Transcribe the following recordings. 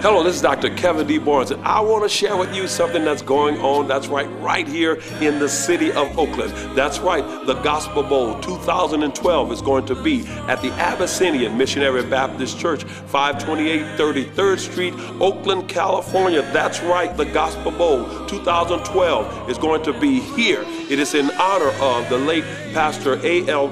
Hello, this is Dr. Kevin D. Barnes, and I want to share with you something that's going on. That's right, right here in the city of Oakland. That's right, the Gospel Bowl 2012 is going to be at the Abyssinian Missionary Baptist Church, 528 33rd Street, Oakland, California. That's right, the Gospel Bowl 2012 is going to be here. It is in honor of the late Pastor A.L.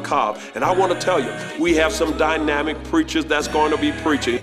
Cobb. And I want to tell you, we have some dynamic preachers that's going to be preaching.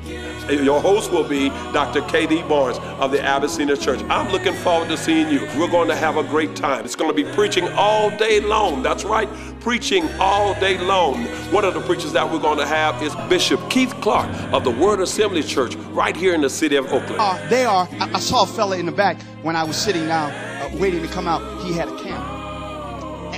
Your host will be Dr. K.D. Barnes of the Abyssinian Church. I'm looking forward to seeing you. We're going to have a great time. It's going to be preaching all day long. That's right, preaching all day long. One of the preachers that we're going to have is Bishop Keith Clark of the Word Assembly Church right here in the city of Oakland. Uh, they are. I, I saw a fella in the back when I was sitting down uh, waiting to come out. He had a camera.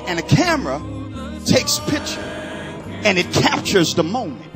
And a camera takes picture and it captures the moment.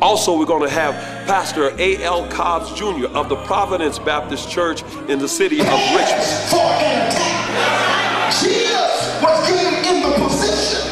Also, we're going to have Pastor A.L. Cobbs Jr. of the Providence Baptist Church in the city of Richmond. for an attack. Jesus was given in the position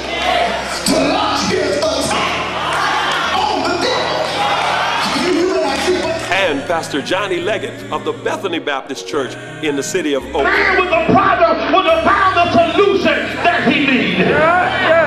to launch his attack on the devil. You hear what I? And Pastor Johnny Leggett of the Bethany Baptist Church in the city of Oakland. man with the problem was a found the solution that he needed. And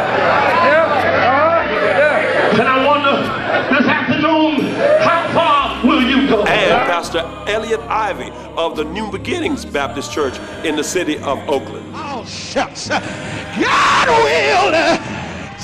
Pastor Elliot Ivy of the New Beginnings Baptist Church in the city of Oakland. Oh, shucks. God will uh,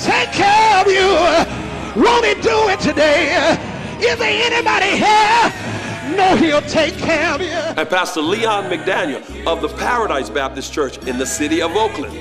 take care of you. Won't he do it today? Is there anybody here? No, he'll take care of you. And Pastor Leon McDaniel of the Paradise Baptist Church in the city of Oakland.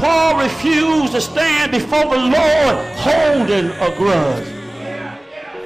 Paul refused to stand before the Lord holding a grudge.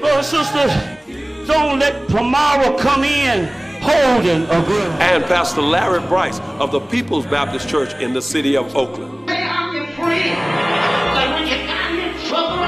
Brothers and sisters, don't let tomorrow come in holding a grudge. And Pastor Larry Bryce of the People's Baptist Church in the city of Oakland. They are your friends. Like when you got in trouble,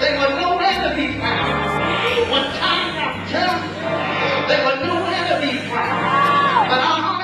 they were nowhere to be found. When times got tough, they were nowhere to be found. But I'm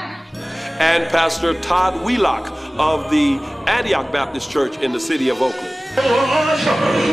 And Pastor Todd Wheelock of the Antioch Baptist Church in the city of Oakland.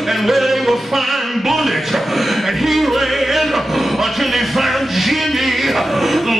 and where they will find bullets. And he ran until they found Jimmy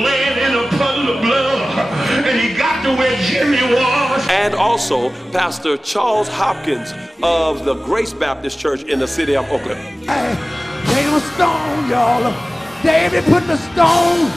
laying in a puddle of blood. And he got to where Jimmy was. And also Pastor Charles Hopkins of the Grace Baptist Church in the city of Oakland. They gonna stone y'all. David put the stone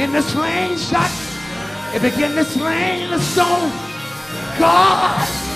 in the slingshot. It began to sling the stone. God.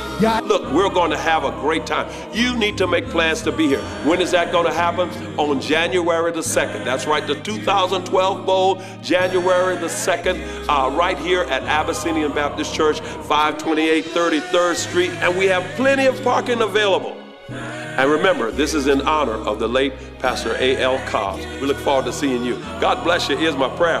God. Look, we're going to have a great time. You need to make plans to be here. When is that going to happen? On January the 2nd. That's right, the 2012 Bowl, January the 2nd, uh, right here at Abyssinian Baptist Church, 528 33rd Street. And we have plenty of parking available. And remember, this is in honor of the late Pastor A.L. Cobbs. We look forward to seeing you. God bless you, is my prayer.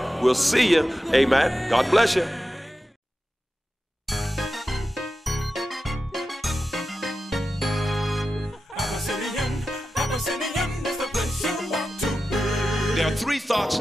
We'll see you. Amen. God bless you.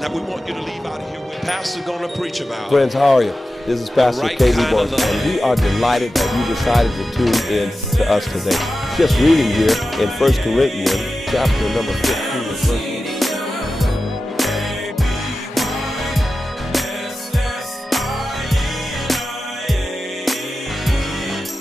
That we want you to leave out of here with. Pastor gonna preach about. Friends, how are you? This is Pastor Right K.D. Barnes, and we are delighted that you decided to tune in to us today. Just reading here in 1 Corinthians chapter number 15 and verse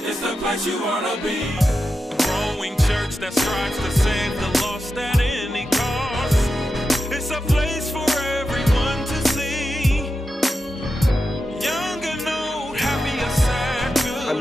It's the place you wanna be. Growing church that strives to save the lost at any cost. It's a place for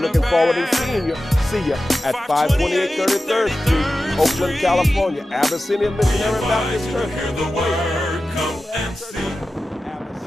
looking forward to seeing you. See you at 528 33rd Street, Oakland, California, Abyssinian Missionary Baptist Church. Hear the word, come and see.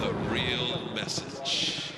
The real message.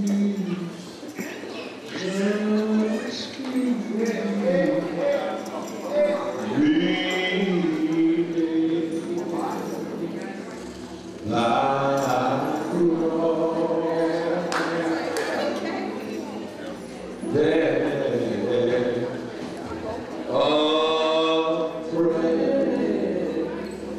Amen.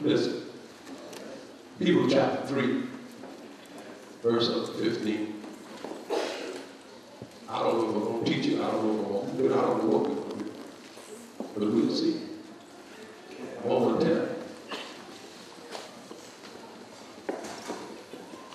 Listen. Hebrews chapter 3, verse 15. I don't know if I'm going to teach it, I don't know if I'm going to do it, I don't know what we're going to do. But we'll see. I'm going to tell you.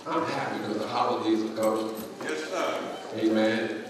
I'm happy because the holidays are coming. Yes, sir. Amen.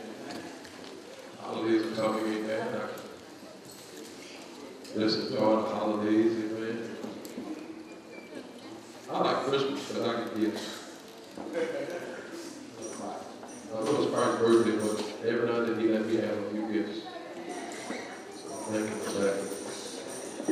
Holidays are coming, amen. I Just enjoy the holidays, amen. I like Christmas because I get gifts. I know it's Christ's birthday, but every now and then he let me have a few gifts. So thank you for that.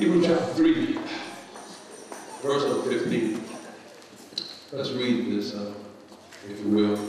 Hebrews chapter 3, verse number 15. Let's read this, uh, if you will.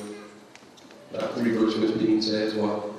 Chapter 3, verse 15 says what?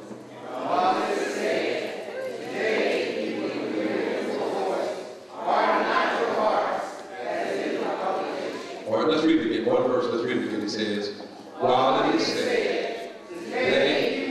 All right, let's read it again. One verse, let's read it again. It says, While it is said, they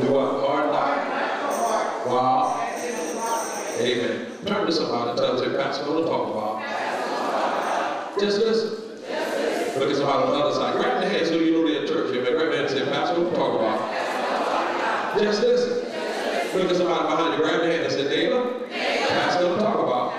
do what? Hard not. While. Amen. Turn to somebody and tell them, say, Pastor, what to talk about. Just listen. Look at somebody on the other side. Grab their hand so you know they're in church. Amen. Grab their hand and say, Pastor, what to talk about. Just listen. Look at somebody behind you. Grab their hand and say, neighbor, Pastor, what to talk about.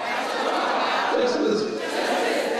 Just listen.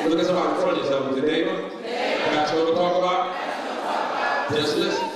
Look at somebody in front of you, tell them, the neighbor, Pastor, what to talk about. Just listen.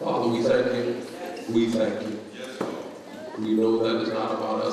Father, we thank you. We thank you. We know that it's not about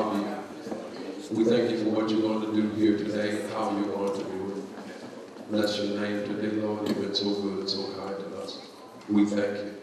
We thank you for what you're going to do here today and how you're going to do it. Bless your name today, Lord. You've been so good so kind to us. We thank you.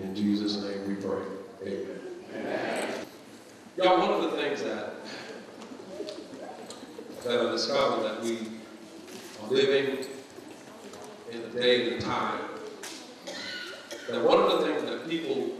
In Jesus' name we pray. Amen. Y'all, one of the things that, that I discovered that we are living in a day and a time that one of the things that people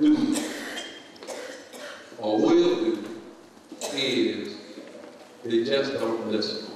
do or will do is they just don't listen.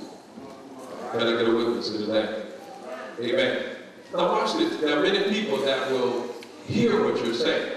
Can I get a witness to that? Amen. Now watch this. There are many people that will hear what you're saying,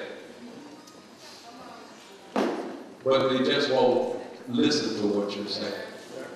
but they just won't listen to what you're saying.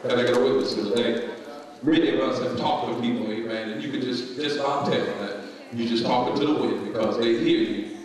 Can I get a witness to that? Many of us have talked to people, amen, and you can just, just about tell that you're just talking to the wind because they hear you,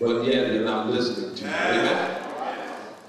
but yet they're not listening to you. Amen.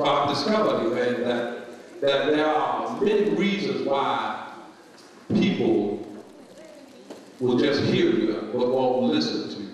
So I've discovered, amen, that, that there are many reasons why people will just hear you but won't listen to you.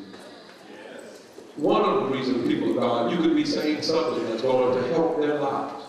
One of the reasons people God, you could be saying something that's going to help their lives.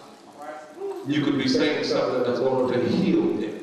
You could be saying something that's going to heal them.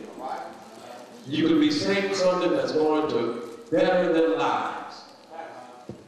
You could be saying something that's going to better their lives.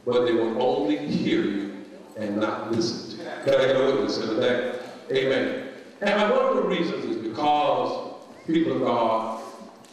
But they will only hear you and not listen Can I a witness to that? Amen. And one of the reasons is because people of God,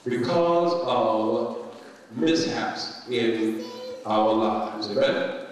because of mishaps in our lives. Amen.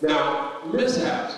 Now, mishaps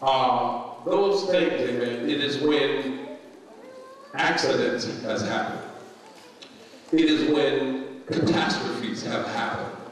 are those things, amen. It is when accidents has happened. It is when catastrophes have happened.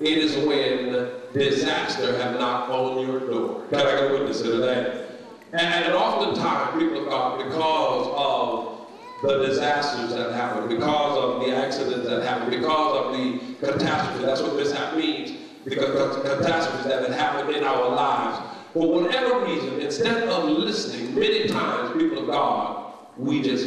It is when disaster have knocked on your door. Can I get a witness to that? And oftentimes people God, because of the disasters that happen, because of the accidents that happen, because of the catastrophe, that's what mishap means, of catastrophes that have happened in our lives. For whatever reason, instead of listening, many times, people of God, we just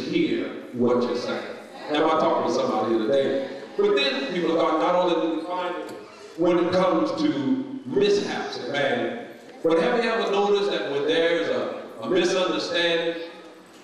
hear what you're saying. Am I talking to somebody here today? But then, people of God, not only do we find when it comes to mishaps, amen. But have you ever noticed that when there's a, a misunderstanding,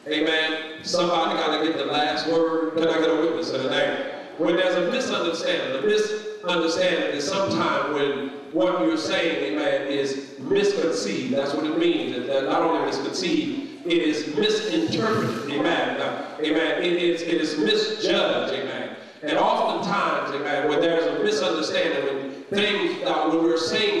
amen, somebody got to get the last word? Can I get a witness to that? When there's a misunderstanding, a misunderstanding is sometime when what you're saying, amen, is misconceived. That's what it means. That not only misconceived, it is misinterpreted, amen. Amen. It is, it is misjudged, amen. And oftentimes, amen, when there's a misunderstanding, things, uh, when we're saying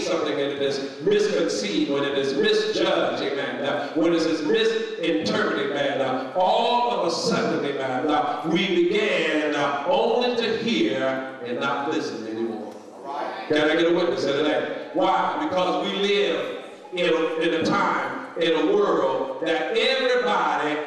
something and it is misconceived, when it is misjudged, amen, uh, when it is misinterpreted, amen, uh, all of a sudden, amen, uh, we began only to hear and not listen anymore. Can I get a witness of that? Why? Because we live in a, in a time, in a world that everybody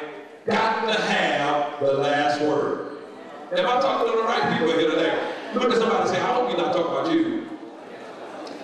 got to have the last word. Am I talking to the right people here today? Look at somebody and say, I hope you're not talking about you.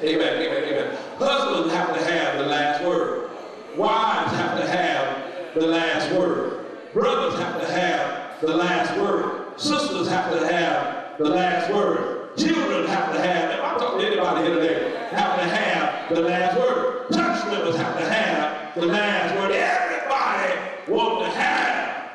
Amen, amen, amen. Husbands have to have the last word. Wives have to have the last word. Brothers have to have the last word. Sisters have to have the last word. Children have to have, am I'm talking to anybody here today, have to have the last word. Church members have to have the last word. Everybody wants to have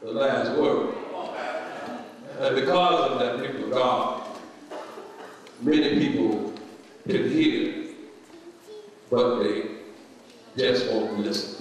the last word. And because of that, people of God, many people can hear, but they just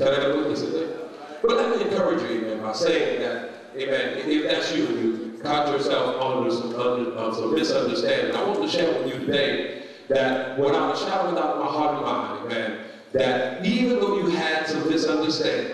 I? But let me encourage you, amen, by saying that, amen, if that's you you caught yourself under some, under, uh, some misunderstanding, I want to share with you today that without a shadow without my heart and mind, amen, that even though you had some misunderstanding,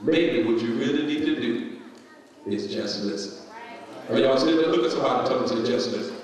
maybe what you really need to do is just listen. I mean, y'all see that? Look at somebody and tell them to just listen.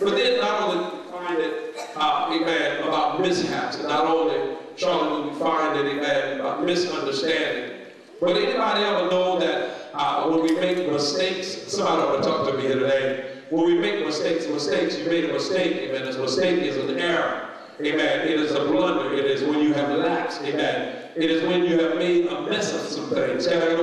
But then not only find it, uh, amen, about mishaps, and not only, Charlotte, we find it, amen, about misunderstanding, but anybody ever know that uh, when we make mistakes, somebody ought to talk to me here today, when we make mistakes, mistakes, you made a mistake, amen, this mistake is an error. Amen. It is a blunder. It is when you have lapsed. Amen. It is when you have made a mess of some things. Can I get a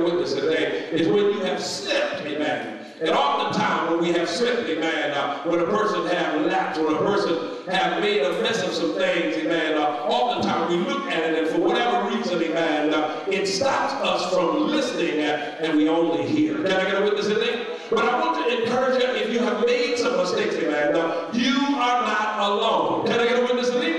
witness today? It's when you have slipped. Amen. And oftentimes when we have slipped, amen, uh, when a person have lapsed, when a person have made a mess of some things, amen, uh, oftentimes we look at it and for whatever reason, amen, uh, it stops us from listening and we only hear. Can I get a witness today? But I want to encourage you, if you have made some mistakes, amen, uh, you are not alone. Can I get a witness today?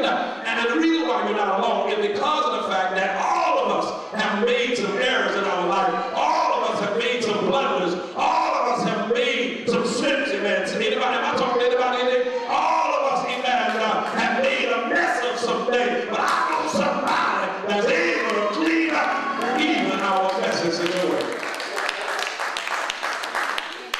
And the reason why you're not alone is because of the fact that all of us have made some errors in our life. All of us have made some blunders. All of us have made some slips, amen. Anybody, am I talking to anybody today? All of us, amen, uh, have made a mess of some things. But I know somebody that's able to clean up even our messes in the way.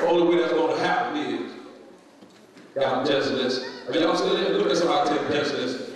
The only way that's going to happen is God just listen. I mean, y'all still there? Look at somebody and tell just listen.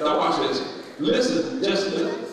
Now watch this. Listen, just listen.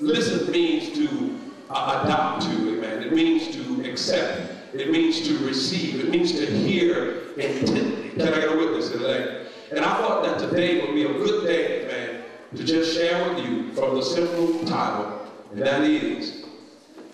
Listen means to uh, adopt to, amen. It means to accept. It means to receive. It means to hear intently. Can I get a witness today? And I thought that today would be a good day, man, to just share with you from the simple title, and that is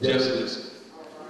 just listen.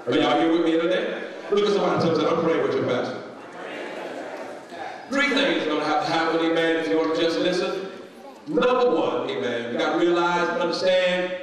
Are y'all here with me today? Look at somebody and tell them, I'm praying with your pastor. Three things are going to have to happen, amen, if you want to just listen. Number one, amen, you got to realize and understand,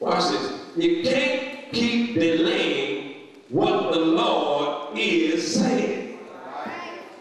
watch this, you can't keep delaying what the Lord is saying.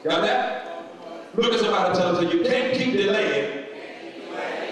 Got that? Look at somebody tell them, you can't keep delaying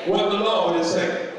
what the Lord is saying.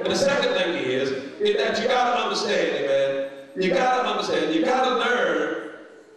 And the second thing is, is that you got to understand, amen, you got to understand, you got to learn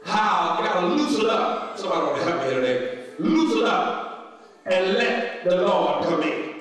how, you got to loosen up. Somebody want to help me here today. Loosen up and let the Lord come in.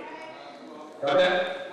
Got that?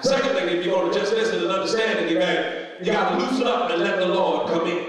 Second thing, if going to just listen and understand it, amen, you got to loosen up and let the Lord come in.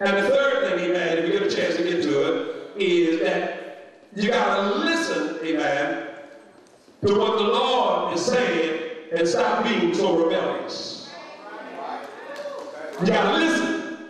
And the third thing, amen, if you get a chance to get to it, is that you got to listen, amen, to what the Lord is saying and stop being so rebellious. You got to listen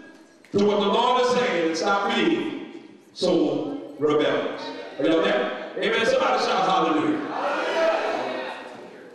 to what the Lord is saying and stop being so rebellious. Y'all there? Amen. Somebody shout hallelujah.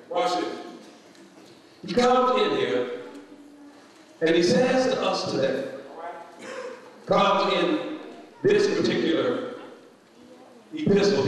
Watch it. He comes and he says to us today, comes in this particular epistle,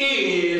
is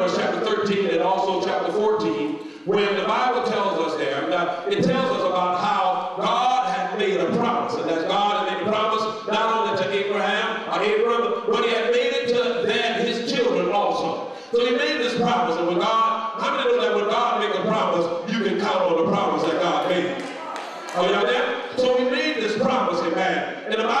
Are y'all there? So we made this promise, amen. And the Bible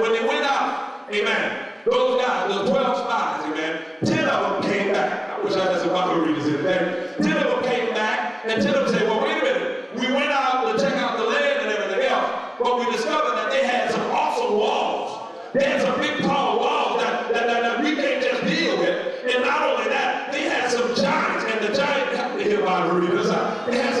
God heard you. That's not, it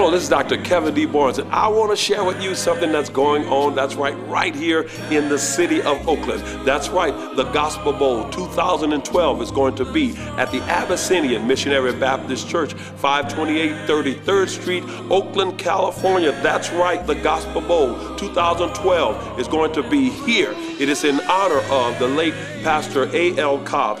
This is Dr. Kevin D. Barnes, and I want to share with you something that's going on. That's right, right here in the city of Oakland. That's right, the Gospel Bowl 2012 is going to be at the Abyssinian Missionary Baptist Church, 528 33rd Street, Oakland, California. That's right, the Gospel Bowl 2012 is going to be here. It is in honor of the late Pastor A.L. Cobb.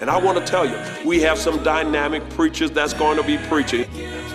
And I want to tell you, we have some dynamic preachers that's going to be preaching.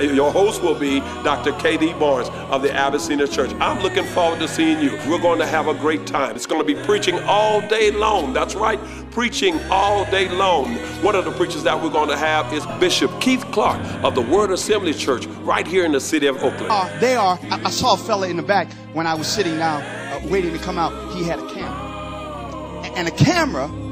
Your host will be Dr. K.D. Barnes of the Abyssinian Church. I'm looking forward to seeing you. We're going to have a great time. It's going to be preaching all day long. That's right, preaching all day long. One of the preachers that we're going to have is Bishop Keith Clark of the Word Assembly Church right here in the city of Oakland. Uh, they are. I, I saw a fella in the back when I was sitting down, uh, waiting to come out. He had a camera, and a camera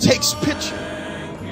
takes picture,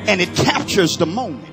and it captures the moment.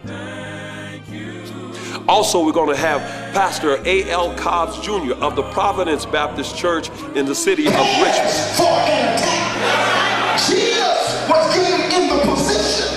Also, we're going to have Pastor A.L. Cobbs Jr. of the Providence Baptist Church in the city of Richmond. for an attack. Jesus was given in the position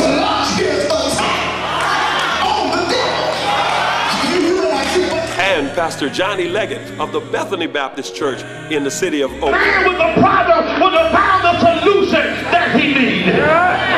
to launch his attack on the devil. You, you know I see what And Pastor Johnny Leggett of the Bethany Baptist Church in the city of Oakland. Man with the product would have found the solution that he needed.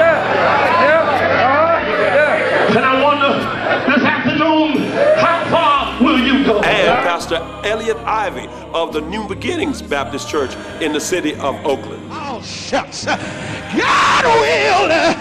Pastor Elliot Ivy of the New Beginnings Baptist Church in the city of Oakland. Oh, shucks. God will uh,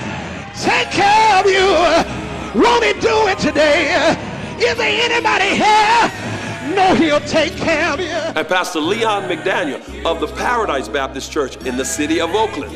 take care of you. Won't he do it today? Is there anybody here? No, he'll take care of you. And Pastor Leon McDaniel of the Paradise Baptist Church in the city of Oakland.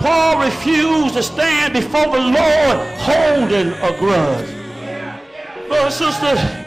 Paul refused to stand before the Lord holding a grudge. Brothers and sisters,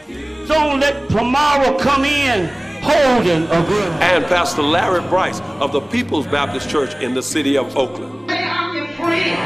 don't let tomorrow come in holding a grudge. And Pastor Larry Bryce of the People's Baptist Church in the city of Oakland. Say I'm your friend.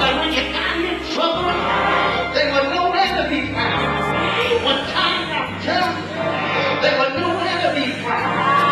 But when you got in trouble, they were nowhere to be found. When time got tough, they were nowhere to be found.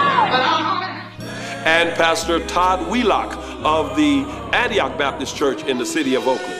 And Pastor Todd Wheelock of the Antioch Baptist Church in the city of Oakland.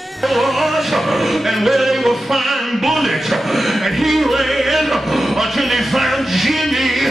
and where they will find bullets. And he ran until he found Jimmy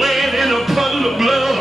laying in a puddle of blood.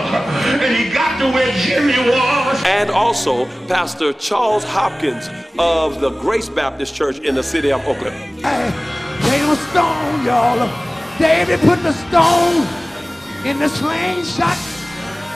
And he got to where Jimmy was. And also Pastor Charles Hopkins of the Grace Baptist Church in the city of Oakland. Hey, came a stone, y'all. David put the stone in the slingshot.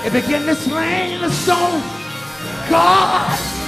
It began to sling the stone. God.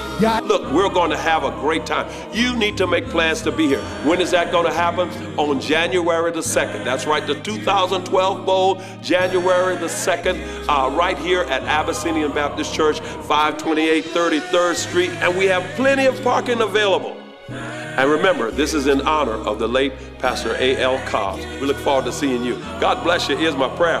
Look, we're going to have a great time. You need to make plans to be here. When is that going to happen? On January the 2nd. That's right, the 2012 Bowl, January the 2nd, uh, right here at Abyssinian Baptist Church, 528 33rd Street. And we have plenty of parking available. And remember, this is in honor of the late Pastor A.L. Cobbs. We look forward to seeing you. God bless you, is my prayer.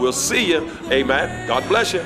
We'll see you. Amen. God bless you.